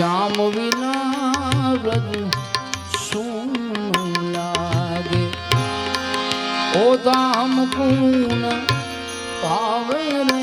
શ્યામ વિના વ્રત શું લાગે ઓ ધામ પૂર્ણ પાવે રે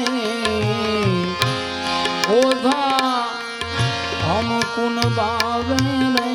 ઓ ધામ કુન પાવે રે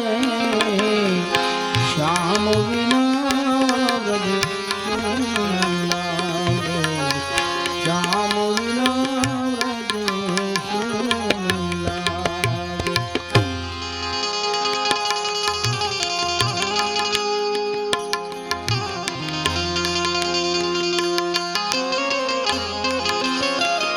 શ્યામ વિના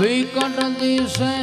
વિકટ દિશે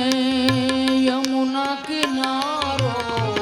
યમુના કિનારો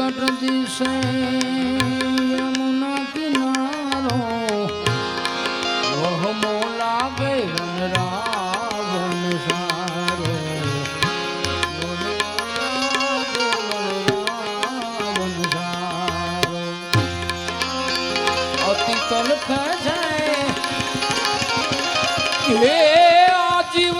નિકટ દિશે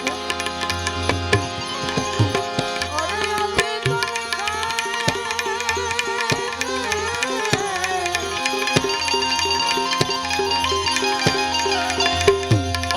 બાબુ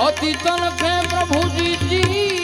અતિતન છે પ્રભુજીજી.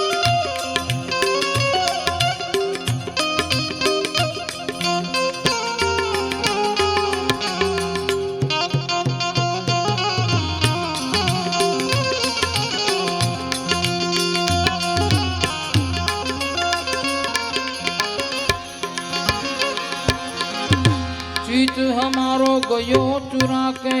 ચિત હમારો ગયો ચુરા કે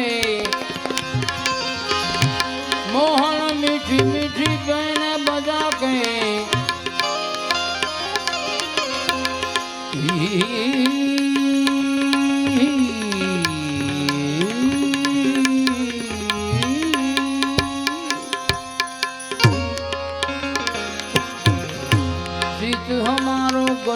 મોહન મીઠી મીઠી બેન બજા કે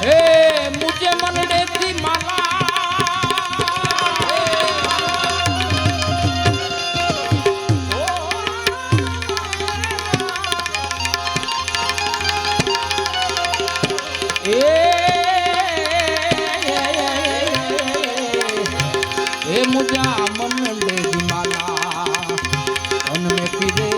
હે મુજે મંડેથી માલા Yeah!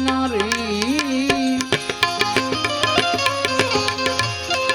કિનારી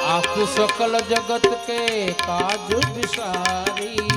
આખું સકલ જગત કે કાજ વિસારી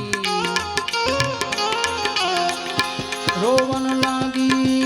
રોવન લાગી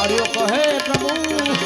માર્યો કહે પ્રભુ.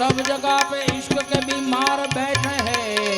सब जगह पे इश्क के बीमार बैठे हैं।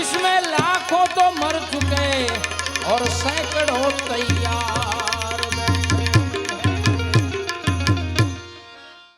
इसमें लाखों तो मर चुके और सैकड़ों तैयार।